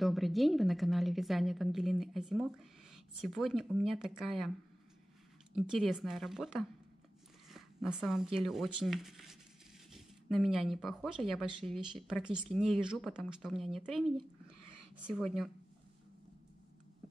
добрый день! Вы на канале Вязание от Ангелины Азимок. Сегодня у меня такая интересная работа. На самом деле очень на меня не похожа. Я большие вещи практически не вяжу, потому что у меня нет времени. Сегодня,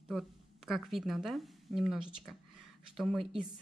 вот как видно, да, немножечко, что мы из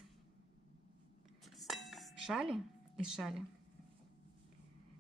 шали, из шали,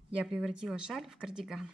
я превратила шаль в кардиган.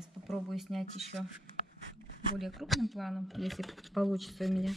Сейчас попробую снять еще более крупным планом, если получится у меня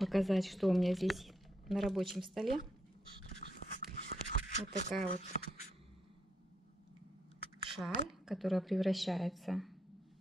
показать, что у меня здесь на рабочем столе. Вот такая вот шаль, которая превращается.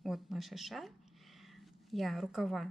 Вот наша шаль. Я рукава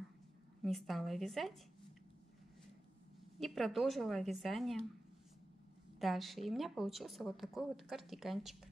не стала вязать и продолжила вязание дальше. И у меня получился вот такой вот кардиганчик.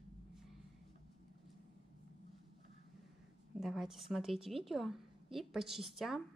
Давайте смотреть видео и по частям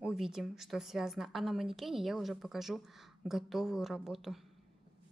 увидим, что связано. А на манекене я уже покажу готовую работу.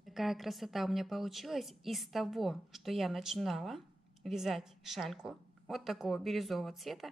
Такая красота у меня получилась из того, что я начинала вязать шальку вот такого бирюзового цвета,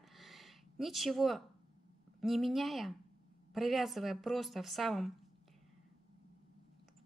ничего не меняя, провязывая просто в самом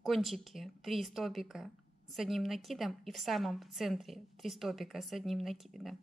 кончике 3 столбика с одним накидом и в самом центре 3 столбика с одним накидом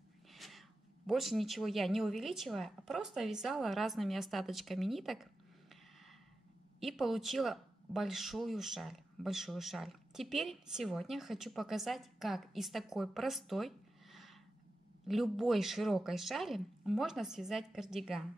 больше ничего я не увеличивая, а просто вязала разными остаточками ниток и получила большую шаль. Большую шаль. Теперь сегодня хочу показать, как из такой простой, любой широкой шали можно связать кардиган.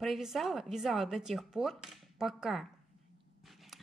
Провязала, вязала до тех пор, пока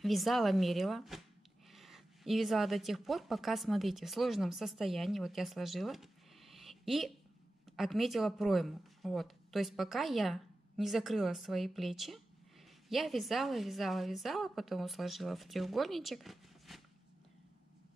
вязала, мерила. И вязала до тех пор, пока, смотрите, в сложном состоянии, вот я сложила, и отметила пройму. Вот. То есть пока я не закрыла свои плечи, я вязала, вязала, вязала, потом сложила в треугольничек,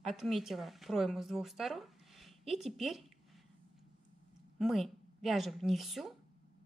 отметила пройму с двух сторон. И теперь мы вяжем не всю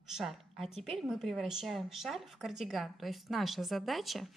шаль, а теперь мы превращаем шаль в кардиган. То есть наша задача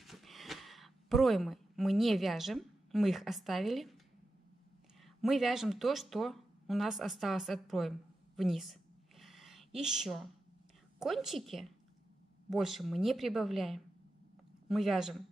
проймы мы не вяжем, мы их оставили. Мы вяжем то, что у нас осталось от пройм вниз. Еще кончики больше мы не прибавляем. Мы вяжем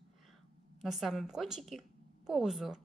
на самом кончике по узору.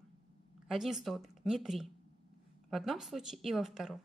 Один столбик, не три. В одном случае и во втором.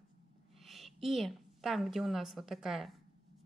И там, где у нас вот такая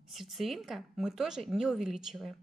сердцевинка, мы тоже не увеличиваем.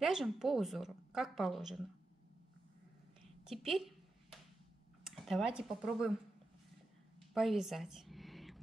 Вяжем по узору, как положено. Теперь давайте попробуем повязать.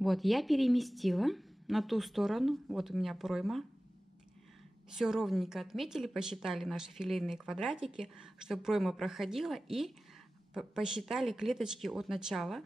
Вот, я переместила на ту сторону. Вот у меня пройма. Все ровненько отметили, посчитали наши филейные квадратики, чтобы пройма проходила. И посчитали клеточки от начала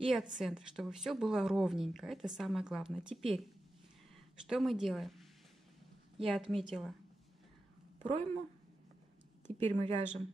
и от центра, чтобы все было ровненько. Это самое главное. Теперь, что мы делаем? Я отметила пройму. Теперь мы вяжем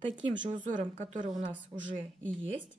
таким же узором, который у нас уже и есть,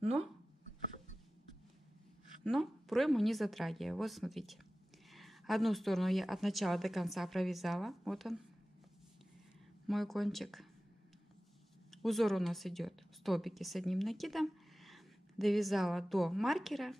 но, но пройму не затрагивая. Вот смотрите. Одну сторону я от начала до конца провязала. Вот он, мой кончик. Узор у нас идет столбики с одним накидом. Довязала до маркера.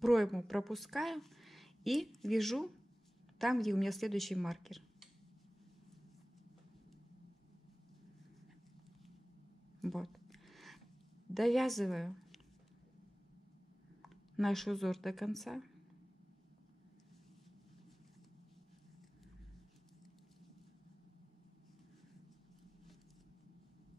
Пройму пропускаю и вяжу там, где у меня следующий маркер. Вот. Довязываю наш узор до конца.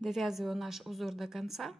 Довязываю наш узор до конца.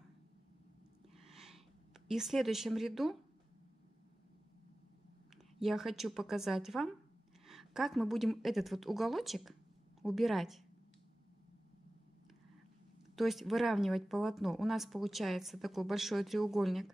И в следующем ряду я хочу показать вам, как мы будем этот вот уголочек убирать то есть выравнивать полотно. У нас получается такой большой треугольник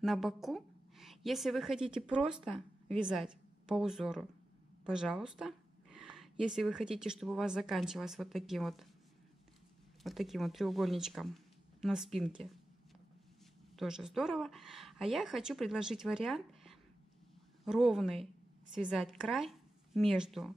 на боку. Если вы хотите просто вязать по узору, пожалуйста. Если вы хотите, чтобы у вас заканчивалось вот таким вот, вот таким вот треугольничком на спинке, тоже здорово. А я хочу предложить вариант ровный связать край между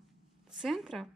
центром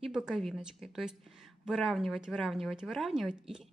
и боковиночкой. То есть выравнивать, выравнивать, выравнивать и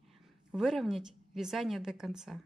выровнять вязание до конца.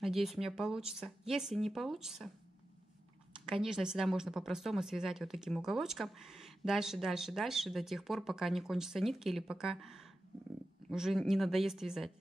Надеюсь, у меня получится. Если не получится, конечно, всегда можно по-простому связать вот таким уголочком. Дальше, дальше, дальше, до тех пор, пока не кончатся нитки или пока уже не надоест вязать.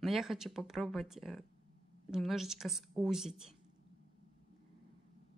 Но я хочу попробовать э, немножечко сузить.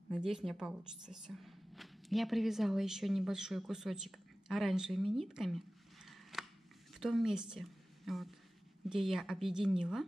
Надеюсь, у меня получится все. Я привязала еще небольшой кусочек оранжевыми нитками в том месте, вот, где я объединила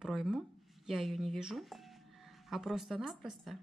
пройму. Я ее не вяжу, а просто-напросто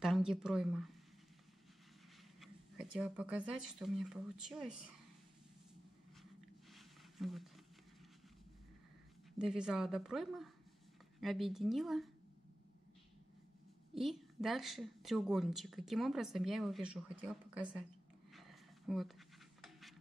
там, где пройма. Хотела показать, что у меня получилось. Вот. Довязала до проймы, объединила дальше треугольничек. Каким образом я его вяжу, хотела показать. Вот.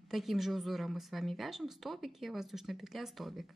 Таким же узором мы с вами вяжем столбики, воздушная петля, столбик.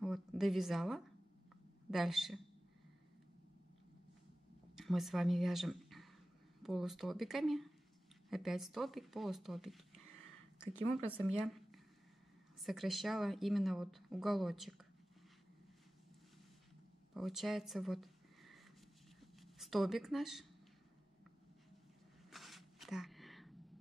Вот, довязала. Дальше мы с вами вяжем полустолбиками. Опять столбик, полустолбик. Каким образом я сокращала именно вот уголочек. Получается вот столбик наш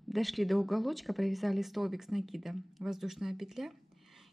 Дошли до уголочка, провязали столбик с накидом, воздушная петля.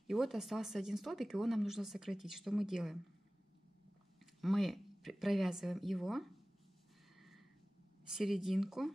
И вот остался один столбик, его нам нужно сократить. Что мы делаем? Мы провязываем его, серединку.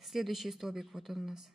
Следующий столбик, вот он у нас.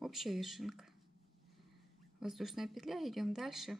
Общая вишенка. Воздушная петля, идем дальше.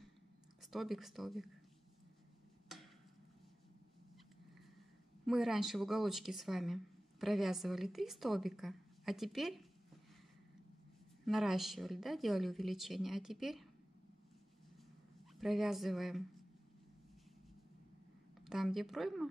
Столбик в столбик. Мы раньше в уголочке с вами провязывали 3 столбика, а теперь наращивали, да, делали увеличение, а теперь провязываем там, где пройма,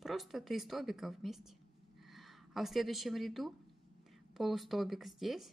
просто 3 столбика вместе. А в следующем ряду полустолбик здесь,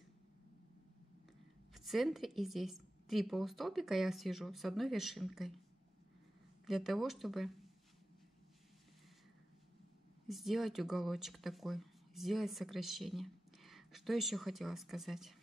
в центре и здесь. Три полустолбика я свяжу с одной вершинкой, для того, чтобы сделать уголочек такой, сделать сокращение. Что еще хотела сказать?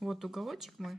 Вот уголочек мой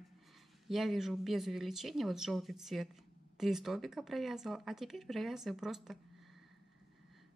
я вяжу без увеличения, вот желтый цвет. Три столбика провязывала, а теперь провязываю просто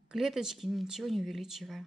клеточки, ничего не увеличивая.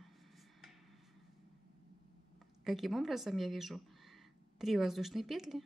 Каким образом я вяжу? Три воздушные петли.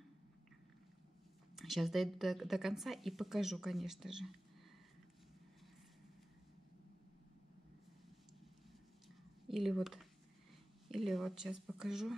Сейчас дойду до, до конца и покажу, конечно же. Или вот, или вот сейчас покажу.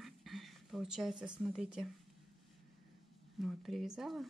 Получается, смотрите, вот привязала.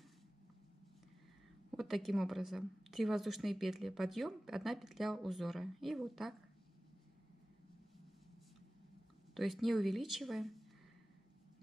Вот таким образом. Три воздушные петли, подъем, одна петля узора. И вот так. То есть не увеличиваем,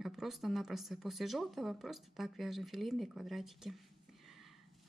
а просто-напросто после желтого просто так вяжем филейные квадратики.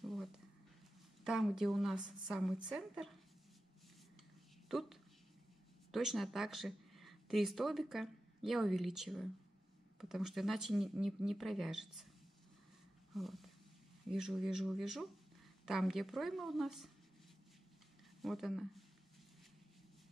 Вот. Там, где у нас самый центр, тут Точно так же три столбика я увеличиваю, потому что иначе не, не, не провяжется. Вот. Вяжу, вяжу, вяжу. Там, где пройма у нас, вот она,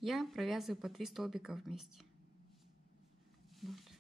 я провязываю по три столбика вместе. Вот.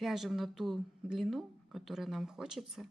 Вяжем на ту длину, которая нам хочется.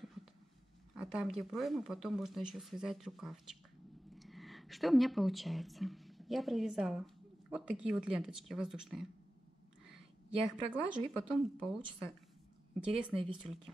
Вот. А там, где пройма, потом можно еще связать рукавчик. Что у меня получается? Я провязала вот такие вот ленточки воздушные. Я их проглажу, и потом получится интересные висюльки.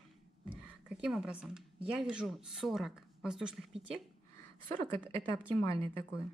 Каким образом? Я вяжу 40 воздушных петель. 40 это, это оптимальный такой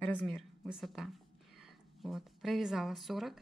размер, высота. Вот, провязала 40.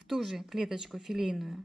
В ту же клеточку филейную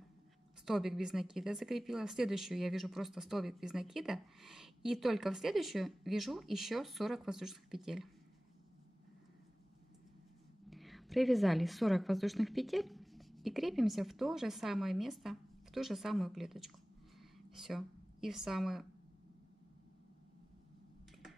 столбик без накида закрепила. В следующую я вяжу просто столбик без накида. И только в следующую вяжу еще 40 воздушных петель. Провязали 40 воздушных петель и крепимся в то же самое место, в ту же самую клеточку. Все. И в самую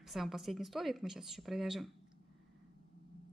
в самый последний столбик мы сейчас еще провяжем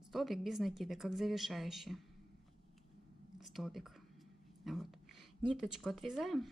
столбик без накида, как завершающий столбик. Вот. Ниточку отрезаем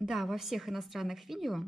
Да, во всех иностранных видео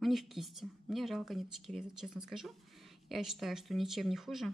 у них кисти. Мне жалко ниточки резать, честно скажу. Я считаю, что ничем не хуже.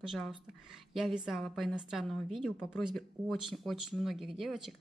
Пожалуйста. Я вязала по иностранному видео по просьбе очень-очень многих девочек.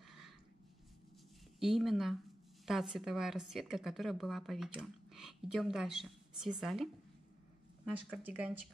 Именно та цветовая расцветка, которая была по видео. Идем дальше. Связали наш кардиганчик.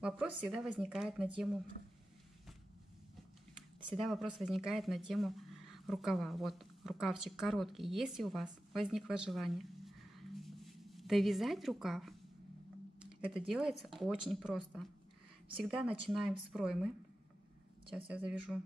Вопрос всегда возникает на тему... Всегда вопрос возникает на тему рукава. Вот рукавчик короткий. Если у вас возникло желание довязать рукав, это делается очень просто. Всегда начинаем с проймы. Сейчас я завяжу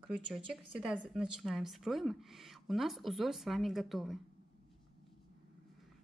крючочек. Всегда начинаем с проймы. У нас узор с вами готовый.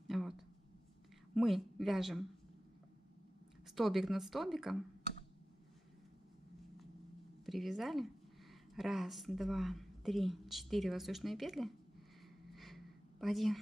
Вот. Мы вяжем столбик над столбиком. Привязали. Раз, два, три, четыре воздушные петли. Один.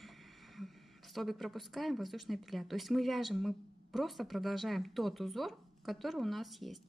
Столбик пропускаем, воздушная петля. То есть мы вяжем, мы просто продолжаем тот узор, который у нас есть.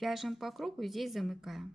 Вяжем по кругу и здесь замыкаем.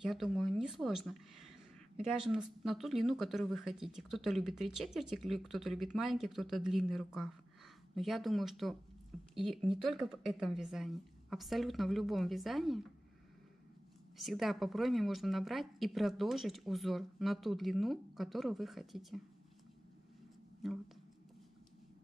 Я думаю, несложно. Вяжем на, на ту длину, которую вы хотите. Кто-то любит три четверти, кто-то любит маленький, кто-то длинный рукав. Но я думаю, что и не только в этом вязании, абсолютно в любом вязании всегда по пройме можно набрать и продолжить узор на ту длину, которую вы хотите. Вот.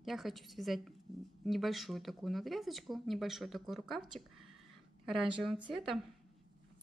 Я хочу связать небольшую такую надвязочку, небольшой такой рукавчик оранжевым цветом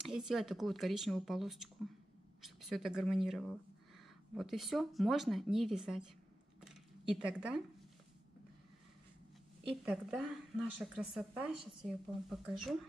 и сделать такую вот коричневую полосочку, чтобы все это гармонировало. Вот и все, можно не вязать. И тогда, и тогда наша красота, сейчас я ее вам покажу,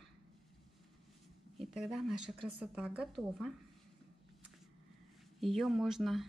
и тогда наша красота готова. Ее можно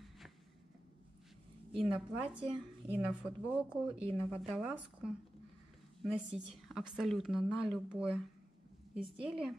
и на платье, и на футболку, и на водолазку носить абсолютно на любое изделие.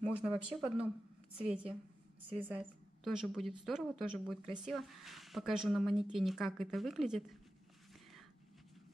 Можно вообще в одном цвете связать. Тоже будет здорово, тоже будет красиво. Покажу на манекене, как это выглядит.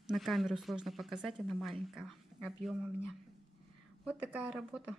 На камеру сложно показать, она маленького объема у меня. Вот такая работа.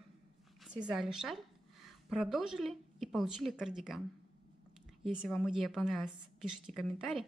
Связали шаль, продолжили и получили кардиган. Если вам идея понравилась, пишите комментарий.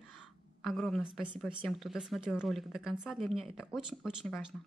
Огромное спасибо всем, кто досмотрел ролик до конца. Для меня это очень-очень важно.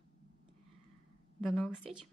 До новых встреч!